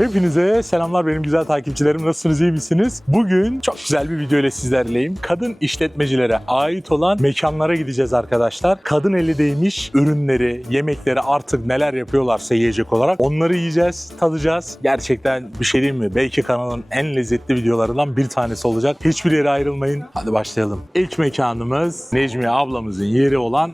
Hepinize selamlar benim güzel takipçilerim. Nasılsınız iyi misiniz? Bugün çok güzel bir video ile sizlerleyim. Kadın işletmecilere ait olan mekanlara gideceğiz arkadaşlar. Kadın eli değmiş ürünleri, yemekleri artık neler yapıyorlarsa yiyecek olarak onları yiyeceğiz, tadacağız. Gerçekten bir şey diyeyim mi? Belki kanalın en lezzetli videolarından bir tanesi olacak. Hiçbir yere ayrılmayın. Hadi başlayalım. İlk mekanımız Necmiye ablamızın yeri olan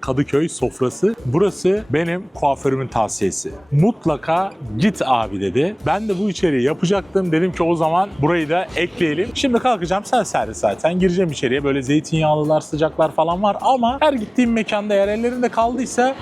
Kadıköy sofrası. Burası benim kuaförümün tavsiyesi. Mutlaka git abi dedi. Ben de bu içeriği yapacaktım. Dedim ki o zaman burayı da ekleyelim. Şimdi kalkacağım sen servis zaten. Gireceğim içeriye. Böyle zeytinyağlılar, sıcaklar falan var ama her gittiğim mekanda eğer ellerinde kaldıysa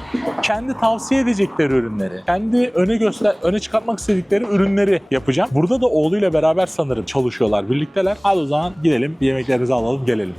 kendi tavsiye edecekleri ürünleri, kendi öne göster öne çıkartmak istedikleri ürünleri yapacağım. Burada da oğluyla beraber sanırım çalışıyorlar, birlikteler. Hadi o zaman gidelim, yemeklerimizi alalım, gelelim.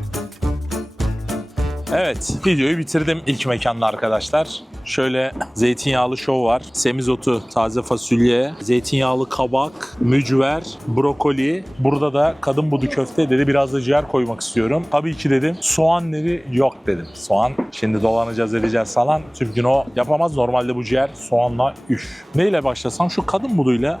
Evet, videoyu bitirdim ilk mekanda arkadaşlar. Şöyle zeytinyağlı şov var. Semizotu, taze fasulye, zeytinyağlı kabak, mücver, brokoli. Burada da kadın budu köfte dedi. Biraz da ciğer koymak istiyorum. Tabii ki dedim. Soğan dedi. Yok dedim. Soğan. Şimdi dolanacağız edeceğiz falan. Tüm gün o yapamaz. Normalde bu ciğer soğanla üf. Neyle başlasam? Şu kadın buduyla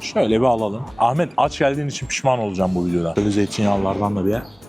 şöyle bir alalım. Ahmet aç geldiğin için pişman olacağım bu videoda. Şöyle zeytinyağlılardan da bir.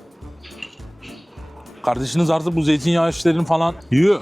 Kardeşiniz artık bu zeytinyağı işlerini falan yiyor.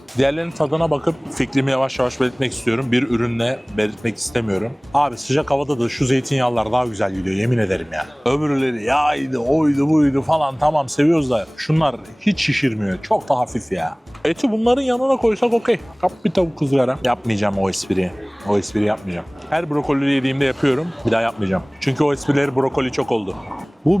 Diğerlerinin tadına bakıp fikrimi yavaş yavaş belirtmek istiyorum. Bir ürünle belirtmek istemiyorum. Abi sıcak havada da şu zeytinyağlılar daha güzel gidiyor yemin ederim ya. Öbürleri yağydı, oydu, buydu falan tamam seviyoruz da şunlar hiç şişirmiyor. Çok da hafif ya. Eti bunların yanına koysak okey. Kap bir tavuk kızgara. Yapmayacağım o espriyi. O espriyi yapmayacağım. Her brokoli yediğimde yapıyorum. Bir daha yapmayacağım. Çünkü o esprileri brokoli çok oldu. Bu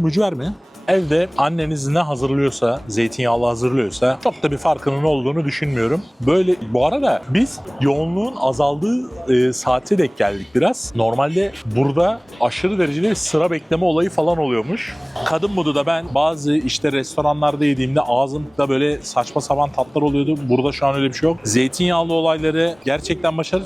mücver mi? Evde anneniz ne hazırlıyorsa, zeytinyağlı hazırlıyorsa çok da bir farkının olduğunu düşünmüyorum. Böyle bu arada biz yoğunluğun azaldığı e, saate denk geldik biraz. Normalde burada aşırı derecede sıra bekleme olayı falan oluyormuş. Kadın modu da ben bazı işte restoranlarda yediğimde ağzımda böyle saçma sapan tatlar oluyordu. Burada şu an öyle bir şey yok. Zeytinyağlı olayları gerçekten başarılı.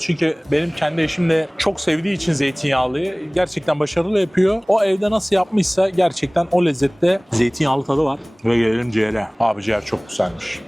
Çünkü benim kendi eşim de çok sevdiği için zeytinyağlıyı gerçekten başarılı yapıyor. O evde nasıl yapmışsa gerçekten o lezzette zeytinyağlı tadı var. Ve gelelim ciğere. Abi ciğer çok güzelmiş.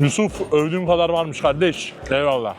Yusuf övdüğüm kadar varmış kardeş. Eyvallah.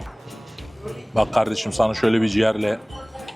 Bak kardeşim sana şöyle bir ciğerle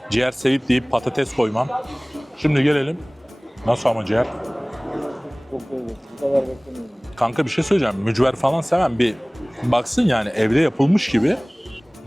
ciğer sevip deyip patates koymam. Şimdi gelelim. Nasıl ama ciğer? Çok. Bu kadar. Kanka bir şey söyleyeceğim. Mücver falan sevmem. Bir baksın yani evde yapılmış gibi.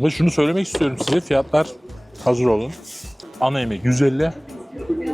Ve şunu söylemek istiyorum size. Fiyatlar hazır olun. Ana yemek 150.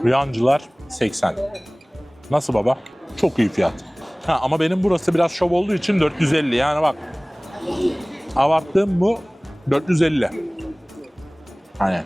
Yancılar 80. Nasıl baba? Çok iyi fiyat. Ha, ama benim burası biraz şov olduğu için 450. Yani bak. Abarttığım bu 450. Hani.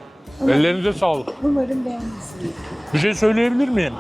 Ellerinize sağlık. Umarım beğenirsiniz. Bir şey söyleyebilir miyim?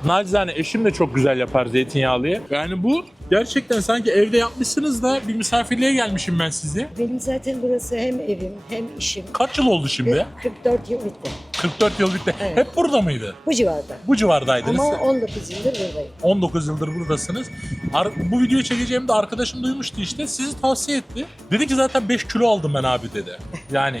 Nacizane eşim de çok güzel yapar zeytinyağlıyı. Yani bu gerçekten sanki evde yapmışsınız da bir misafirliğe gelmişim ben size. Benim zaten burası hem evim hem işim. Kaç yıl oldu şimdi? 44 yıl bitti. 44 yıl bitti. Evet. Hep burada mıydı? Bu civarda. Bu civardaydınız. Ama 19 yıldır buradayım. 19 yıldır buradasınız. Ar- bu videoyu çekeceğimde arkadaşım duymuştu işte. Sizi tavsiye etti. Dedi ki zaten 5 kilo aldım ben abi dedi. Yani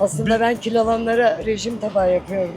Aslında ben kilo alanlara rejim tabağı yapıyorum.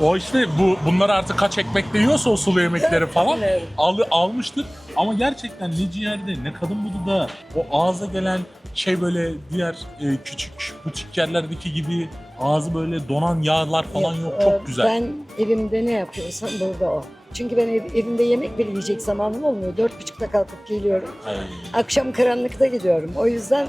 O işte bu bunlar artık kaç ekmekle yiyorsa o sulu yemekleri falan al, almıştır. Ama gerçekten ne ciğerde ne kadın budu da o ağza gelen şey böyle diğer e, küçük butik yerlerdeki gibi ağzı böyle donan yağlar falan yok. Çok güzel. Ben evimde ne yapıyorsam burada o. Çünkü ben ev- evimde yemek bile yiyecek zamanım olmuyor. Dört buçukta kalkıp geliyorum. Ay. Akşam karanlıkta gidiyorum. O yüzden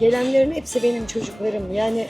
gelenlerin hepsi benim çocuklarım. Yani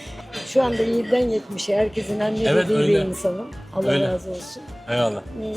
şu anda 7'den 70'e herkesin anne Evet, dediği öyle. bir insanım. Allah Öyle. razı olsun. Eyvallah. Ee,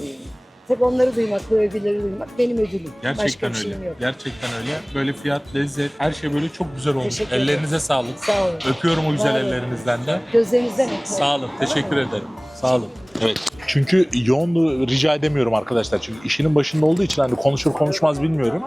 tabii onları duymak, bu övgüleri duymak benim ödülüm. Başka Gerçekten bir şeyim öyle. yok. Gerçekten öyle. Böyle fiyat, lezzet, her şey böyle çok güzel olmuş. Teşekkür ederim. Ellerinize sağlık. Sağ olun. Öpüyorum o güzel Var ellerinizden de. Gözlerinizden öpüyorum. Sağ olun. Teşekkür ederim. Sağ olun. Evet. Çünkü yoğunluğu rica edemiyorum arkadaşlar. Çünkü işinin başında olduğu için hani konuşur konuşmaz bilmiyorum.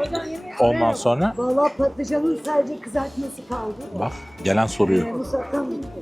Ondan sonra Vallahi patlıcanın sadece kızartması kaldı. bak gelen soruyor.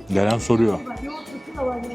Ee, Gelen soruyor. yani.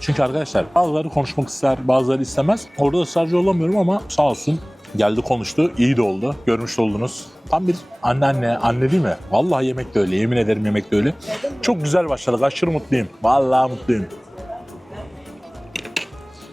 Çünkü arkadaşlar bazıları konuşmak ister, bazıları istemez. Orada ısrarcı olamıyorum ama sağ olsun geldi konuştu. iyi de oldu. Görmüş oldunuz. Tam bir anneanne, anne değil mi? Vallahi yemek de öyle. Yemin ederim yemek de öyle. Çok güzel başladık. Aşırı mutluyum. Vallahi mutluyum.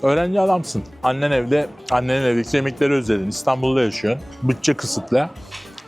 Öğrenci adamsın. Annen evde, annenin evdeki yemekleri özledin. İstanbul'da yaşıyorsun. Bütçe kısıtlı.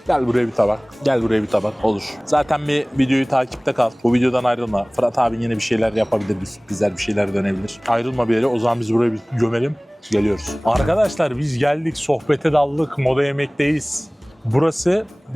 Gel buraya bir tabak. Gel buraya bir tabak. Olur. Zaten bir videoyu takipte kal. Bu videodan ayrılma. Fırat abi yine bir şeyler yapabilir. Bir sürprizler bir şeyler dönebilir. Ayrılma bir yere. O zaman biz buraya bir gömelim. Geliyoruz. Arkadaşlar biz geldik. Sohbete daldık. Moda yemekteyiz. Burası e,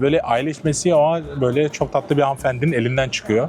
böyle aileleşmesi ama böyle çok tatlı bir hanımefendinin elinden çıkıyor.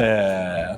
E,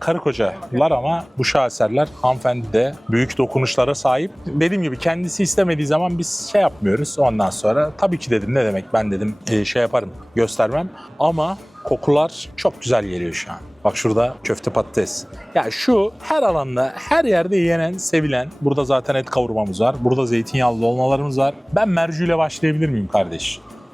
karı kocalar ama bu şaheserler hanımefendi de büyük dokunuşlara sahip. Dediğim gibi kendisi istemediği zaman biz şey yapmıyoruz. Ondan sonra tabii ki dedim ne demek ben dedim e, şey yaparım göstermem. Ama kokular çok güzel geliyor şu an. Bak şurada köfte patates. Ya şu her alanda, her yerde yenen, sevilen. Burada zaten et kavurmamız var. Burada zeytinyağlı dolmalarımız var. Ben mercüyle başlayabilir miyim kardeş?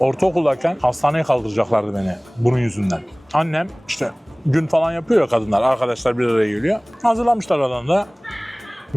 Ortaokuldayken hastaneye kaldıracaklardı beni bunun yüzünden. Annem işte gün falan yapıyor ya kadınlar. Arkadaşlar bir araya geliyor. Hazırlamışlar adamda.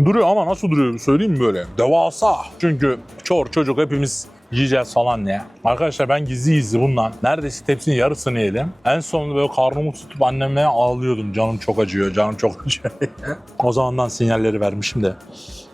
Duruyor ama nasıl duruyor söyleyeyim mi böyle? Devasa. Çünkü çor çocuk hepimiz yiyeceğiz falan diye. Arkadaşlar ben gizli gizli bundan neredeyse tepsinin yarısını yedim. En sonunda böyle karnımı tutup anneme ağlıyordum. Canım çok acıyor, canım çok acıyor. o zamandan sinyalleri vermişim de.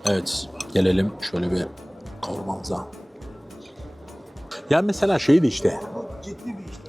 Evet gelelim şöyle bir kavurmamıza. Ya mesela şeydi işte.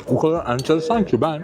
O kadar enteresan ki ben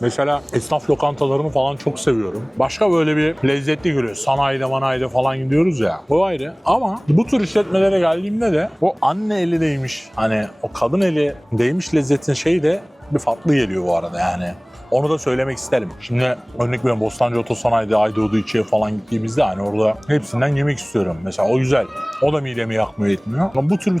Mesela esnaf lokantalarını falan çok seviyorum. Başka böyle bir lezzetli geliyor. Sanayide manayide falan gidiyoruz ya. O ayrı. Ama bu tür işletmelere geldiğimde de o anne eli değmiş. Hani o kadın eli değmiş lezzetin şeyi de bir farklı geliyor bu arada yani. Onu da söylemek isterim. Şimdi örnek veriyorum Bostancı Otosanayi'de Aydoğdu içiye falan gittiğimizde hani orada hepsinden yemek istiyorum. Mesela o güzel. O da midemi yakmıyor etmiyor. Ama bu tür bir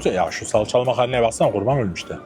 şey. Ya şu salçalı makarnaya baksana kurban ölmüştü.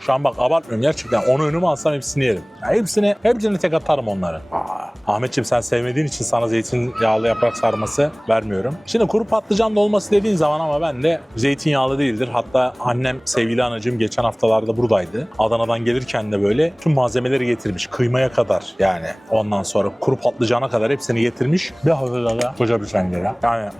Şu an bak abartmıyorum gerçekten. Onu önüme alsam hepsini yerim. Ya hepsini, hepsini tek atarım onları. Aa, Ahmetciğim sen sevmediğin için sana zeytinyağlı yaprak sarması vermiyorum. Şimdi kuru patlıcan dolması dediğin zaman ama ben de zeytinyağlı değildir. Hatta annem sevgili anacığım geçen haftalarda buradaydı. Adana'dan gelirken de böyle tüm malzemeleri getirmiş. Kıymaya kadar yani. Ondan sonra kuru patlıcana kadar hepsini getirmiş. Bir hazırladı koca bir tencere. Yani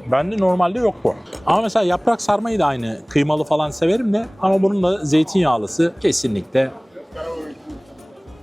bende normalde yok bu. Ama mesela yaprak sarmayı da aynı kıymalı falan severim de ama bunun da zeytinyağlısı kesinlikle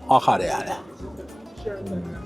akar yani.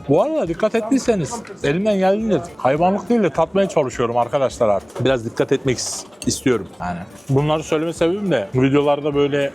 Bu arada dikkat ettiyseniz elimden geldiğince hayvanlık değil de tatmaya çalışıyorum arkadaşlar artık. Biraz dikkat etmek is- istiyorum yani. Bunları söyleme sebebim de videolarda böyle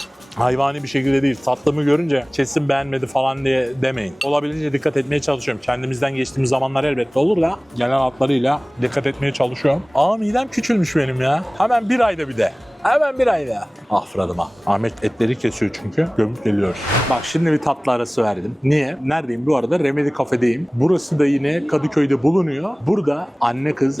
hayvani bir şekilde değil. Tatlımı görünce kesin beğenmedi falan diye demeyin. Olabildiğince dikkat etmeye çalışıyorum. Kendimizden geçtiğimiz zamanlar elbette olur da gelen hatlarıyla dikkat etmeye çalışıyorum. Aa midem küçülmüş benim ya. Hemen bir ayda bir de. Hemen bir ayda. Ah Fırat'ıma. Ahmet etleri kesiyor çünkü. Gömüp geliyor. Bak şimdi bir tatlı arası verdim. Niye? Neredeyim? Bu arada Remedy Cafe'deyim. Burası da yine Kadıköy'de bulunuyor. Burada anne kız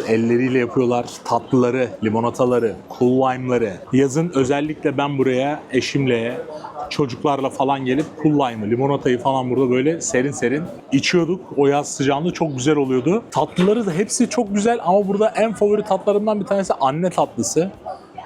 elleriyle yapıyorlar tatlıları, limonataları, cool lime'ları. Yazın özellikle ben buraya eşimle, çocuklarla falan gelip cool lime'ı, limonatayı falan burada böyle serin serin içiyorduk. O yaz sıcağında çok güzel oluyordu. Tatlıları da hepsi çok güzel ama burada en favori tatlarımdan bir tanesi anne tatlısı.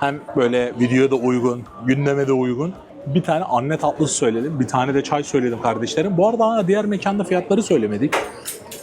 Hem böyle videoya da uygun, gündeme de uygun. Bir tane anne tatlısı söyledim. Bir tane de çay söyledim kardeşlerim. Bu arada diğer mekanda fiyatları söylemedik.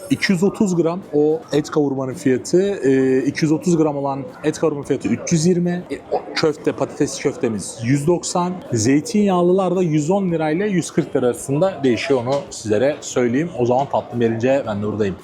230 gram o et kavurmanın fiyatı, e, 230 gram olan et kavurma fiyatı 320, e, köfte, patates köftemiz 190, zeytinyağlılar da 110 lirayla 140 lira arasında değişiyor onu sizlere söyleyeyim. O zaman tatlım gelince ben de buradayım.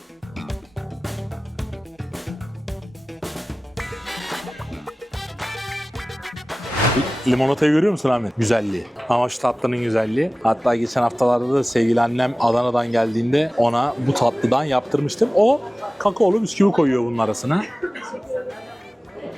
Limonatayı görüyor musun Ahmet? Güzelliği. Ama şu tatlının güzelliği. Hatta geçen haftalarda da sevgili annem Adana'dan geldiğinde ona bu tatlıdan yaptırmıştım. O kakaolu bisküvi koyuyor bunun arasına.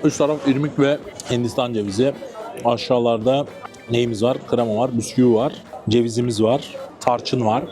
Üst taraf irmik ve Hindistan cevizi. Aşağılarda neyimiz var? Krema var, bisküvi var, cevizimiz var, tarçın var.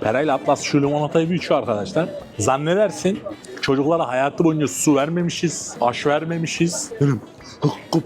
Perayla Atlas şu limonatayı bir içiyor arkadaşlar. Zannedersin çocuklara hayatı boyunca su vermemişiz, aş vermemişiz. Dedim, hık kup,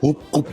hop kup.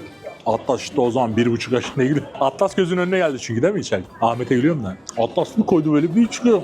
Atlas işte o zaman bir buçuk yaşında gidiyor. Atlas gözünün önüne geldi çünkü değil mi içeri? Ahmet'e gülüyorum da. Atlas mı koydu böyle bir çıkıyor.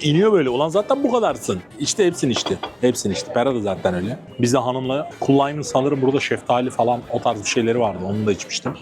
İniyor böyle. Ulan zaten bu kadarsın. İşte hepsini içti. Hepsini içti. Pera da zaten öyle. Biz de hanımla kullanımın sanırım burada şeftali falan o tarz bir şeyleri vardı. Onu da içmiştim.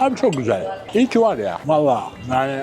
Abi çok güzel. İyi ki var ya. Valla yani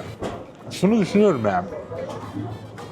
şunu düşünüyorum yani.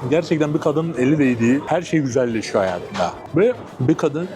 Gerçekten bir kadının eli değdiği her şey güzelleşiyor hayatında. Ve bir kadın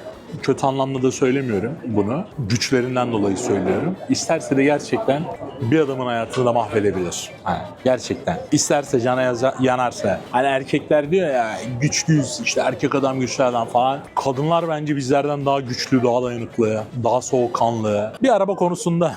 kötü anlamda da söylemiyorum bunu. Güçlerinden dolayı söylüyorum. İsterse de gerçekten bir adamın hayatını da mahvedebilir. Hani gerçekten. İsterse cana yanarsa. Hani erkekler diyor ya güçlüyüz işte erkek adam güçlü adam falan. Kadınlar bence bizlerden daha güçlü, daha dayanıklı, daha soğukkanlı. Bir araba konusunda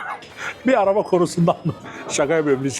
bir araba konusunda şaka yapıyorum Liz.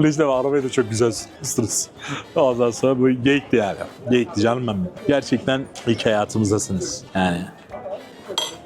Liz de var, arabayı da çok güzel ısıtırız. Ondan sonra bu geyikti yani. Geyikti canım ben. Gerçekten ilk hayatımızdasınız. Yani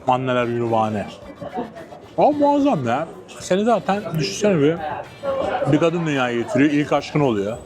anneler günü bahane. Ama muazzam ya. Seni zaten düşünsene bir. Bir kadın dünyaya getiriyor. ilk aşkın oluyor.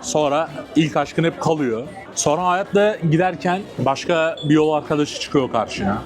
Sonra ilk aşkın hep kalıyor. Sonra hayatta giderken başka bir yol arkadaşı çıkıyor karşına.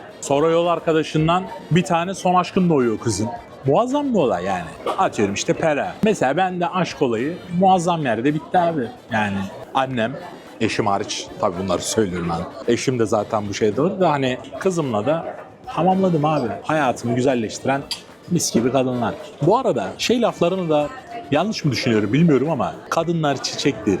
Sonra yol arkadaşından bir tane son aşkın doğuyor kızın. Muazzam bir olay yani. Atıyorum işte Pera. Mesela ben de aşk olayı muazzam yerde bitti abi. Yani annem, eşim hariç tabii bunları söylüyorum ben. Eşim de zaten bu şeyde da hani kızımla da tamamladım abi. Hayatımı güzelleştiren mis gibi kadınlar. Bu arada şey laflarını da yanlış mı düşünüyorum bilmiyorum ama kadınlar çiçektir,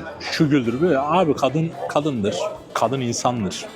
şu güldür böyle. Abi kadın kadındır, kadın insandır.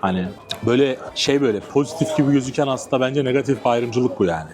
Hani böyle şey böyle pozitif gibi gözüken aslında bence negatif bir ayrımcılık bu yani.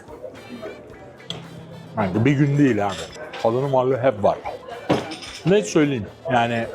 Yani bir gün değil abi. Kadının varlığı hep var. Ne söyleyeyim yani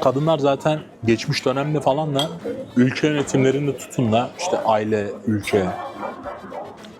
kadınlar zaten geçmiş dönemde falan da ülke yönetimlerinde tutun da işte aile, ülke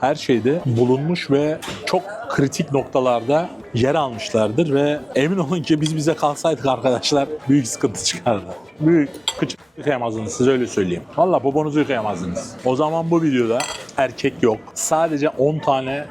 her şeyde bulunmuş ve çok kritik noktalarda yer almışlardır ve emin olun ki biz bize kalsaydık arkadaşlar büyük sıkıntı çıkardı. Büyük kıç yıkayamazdınız size öyle söyleyeyim. Valla babanızı yıkayamazdınız. O zaman bu videoda erkek yok. Sadece 10 tane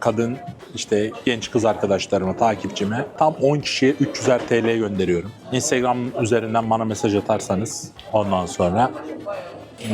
kadın işte genç kız arkadaşlarıma, takipçime tam 10 kişiye 300'er TL gönderiyorum. Instagram üzerinden bana mesaj atarsanız ondan sonra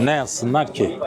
ne yazsınlar ki?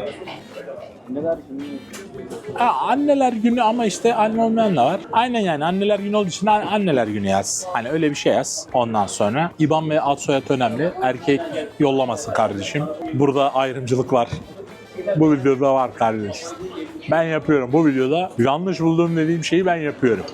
Ha, anneler günü ama işte anne olmayan da var. Aynen yani anneler günü olduğu için an- anneler günü yaz. Hani öyle bir şey yaz. Ondan sonra İban ve ad soyad önemli. Erkek yollamasın kardeşim. Burada ayrımcılık var. Bu videoda var kardeşim. Ben yapıyorum. Bu videoda yanlış bulduğum dediğim şeyi ben yapıyorum.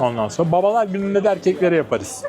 Ondan sonra babalar gününde de erkeklere yaparız.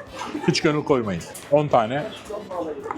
Hiç gönül koymayın. 10 tane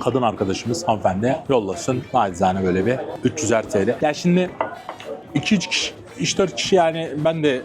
kadın arkadaşımız hanımefendi yollasın. Nacizane böyle bir 300'er TL. Ya şimdi 2-3 kişi, 3-4 kişi yani ben de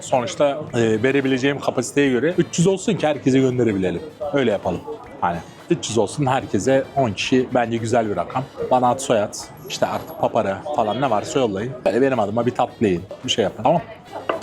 sonuçta e, verebileceğim kapasiteye göre 300 olsun ki herkese gönderebilelim. Öyle yapalım. Hani 300 olsun herkese 10 kişi bence güzel bir rakam. Bana ad soyad, işte artık papara falan ne varsa yollayın. Böyle benim adıma bir tatlı yiyin. Bir şey yapın tamam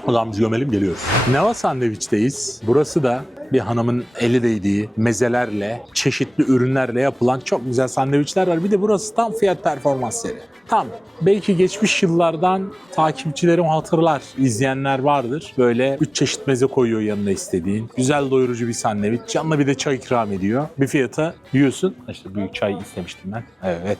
o zaman biz gömelim geliyoruz. Neva Sandviç'teyiz. Burası da bir hanımın eli değdiği mezelerle, çeşitli ürünlerle yapılan çok güzel sandviçler var. Bir de burası tam fiyat performans yeri. Tam. Belki geçmiş yıllardan takipçilerim hatırlar, izleyenler vardır. Böyle üç çeşit meze koyuyor yanına istediğin. Güzel doyurucu bir sandviç. Yanına bir de çay ikram ediyor. Bir fiyata yiyorsun. İşte büyük çay istemiştim ben. Evet,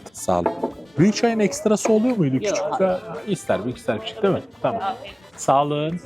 sağ olun. Büyük çayın ekstrası oluyor muydu? Küçük de ister, büyük ister küçük değil mi? Tamam. Sağ olun.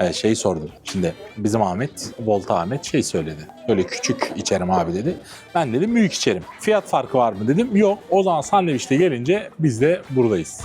Ee, şey sordum. Şimdi bizim Ahmet, Volta Ahmet şey söyledi. Böyle küçük içerim abi dedi. Ben dedim büyük içerim. Fiyat farkı var mı dedim. Yok. O zaman sandviçte gelince biz de buradayız.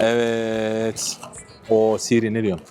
Evet. O Siri ne diyorsun?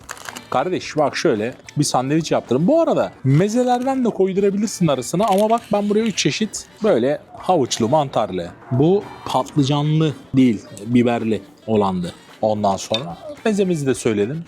Kardeş bak şöyle bir sandviç yaptırın. Bu arada mezelerden de koydurabilirsin arasına ama bak ben buraya 3 çeşit böyle havuçlu, mantarlı. Bu patlıcanlı değil, biberli olandı. Ondan sonra mezemizi de söyledim.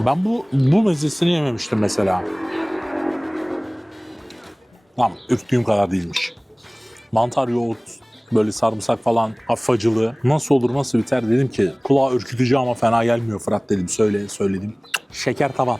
Ben bu bu mezesini yememiştim mesela. Tamam, ürktüğüm kadar değilmiş. Mantar yoğurt, böyle sarımsak falan hafif acılı. Nasıl olur nasıl biter dedim ki kulağa ürkütücü ama fena gelmiyor Fırat dedim. Söyle söyledim. Şeker taban.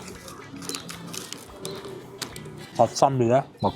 Tatsam bile bak.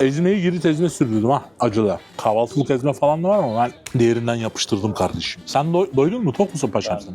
Ezmeyi girit ezme sürdürdüm ha acılı. Kahvaltılık ezme falan da var ama ben diğerinden yapıştırdım kardeşim. Sen doy- doydun mu? Tok musun paşam sen?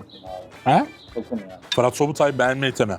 He? Tokum ya. Fırat Sobutay beğenme iteme.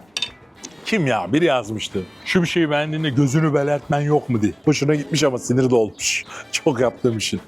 Kim ya? Biri yazmıştı. Şu bir şeyi beğendiğinde gözünü belertmen yok mu diye. Hoşuna gitmiş ama sinir de olmuş. Çok yaptığım işin.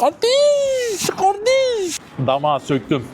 Kardeş! Kardeş! Damağı söktüm.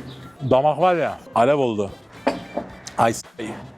Damak var ya alev oldu. Ay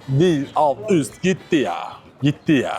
Değil alt üst gitti ya. Gitti ya.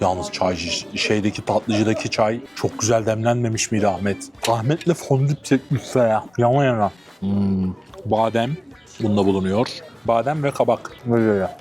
Yalnız çay şeydeki tatlıcıdaki çay çok güzel demlenmemiş miydi Ahmet? Ahmet'le fondip çekmişse ya. Yana yana. Hmm, badem bunda bulunuyor. Badem ve kabak. Ya.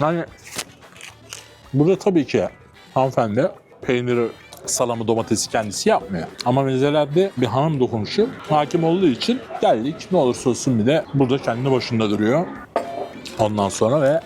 Yani burada tabii ki hanımefendi peyniri, salamı, domatesi kendisi yapmıyor. Ama mezelerde bir hanım dokunuşu hakim olduğu için geldik. Ne olursa olsun bir de burada kendi başında duruyor. Ondan sonra ve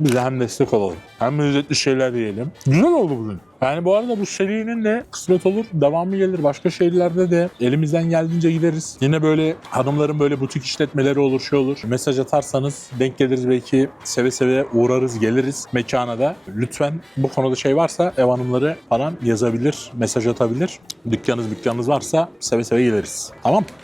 bize hem destek olalım hem lezzetli şeyler yiyelim. Güzel oldu bugün. Yani bu arada bu serinin de kısmet olur devamı gelir. Başka şehirlerde de elimizden geldiğince gideriz. Yine böyle hanımların böyle butik işletmeleri olur şey olur. Mesaj atarsanız denk geliriz belki seve seve uğrarız geliriz mekana da. Lütfen bu konuda şey varsa ev hanımları falan yazabilir, mesaj atabilir. Dükkanınız dükkanınız varsa seve seve geliriz. Tamam.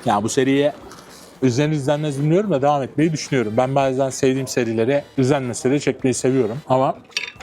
Ya bu seriye Üzeriniz izlenmez bilmiyorum da devam etmeyi düşünüyorum. Ben bazen sevdiğim serileri izlenmese de çekmeyi seviyorum. Ama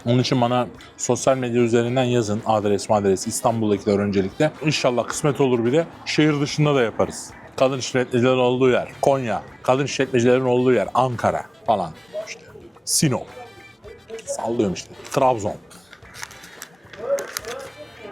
onun için bana sosyal medya üzerinden yazın. Adres adres İstanbul'dakiler öncelikle. İnşallah kısmet olur bir de şehir dışında da yaparız. Kadın işletmecilerin olduğu yer Konya. Kadın işletmecilerin olduğu yer Ankara falan. İşte Sinop. Sallıyorum işte. Trabzon.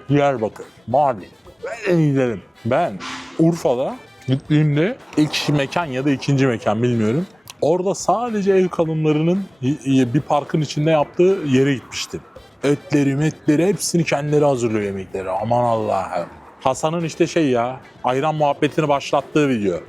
Diyarbakır, Mardin. Ben gidelim. Ben Urfa'da gittiğimde ilk mekan ya da ikinci mekan bilmiyorum. Orada sadece ev kadınlarının bir parkın içinde yaptığı yere gitmiştim. Etleri, metleri hepsini kendileri hazırlıyor yemekleri. Aman Allah'ım. Hasan'ın işte şey ya ayran muhabbetini başlattığı video.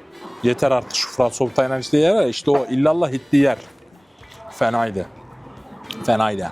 Yeter artık şu Fırat Soğuktaş'ın işte yer işte o illallah hittiği yer. Fenaydı. Fenaydı.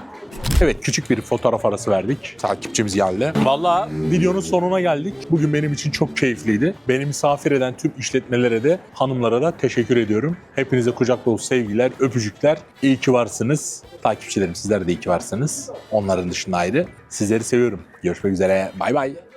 Evet küçük bir fotoğraf arası verdik. Takipçimiz geldi. Valla videonun sonuna geldik. Bugün benim için çok keyifliydi. Beni misafir eden tüm işletmelere de hanımlara da teşekkür ediyorum. Hepinize kucak dolu sevgiler, öpücükler. İyi ki varsınız. Takipçilerim sizler de iyi ki varsınız. Onların dışında ayrı. Sizleri seviyorum. Görüşmek üzere. Bay bay.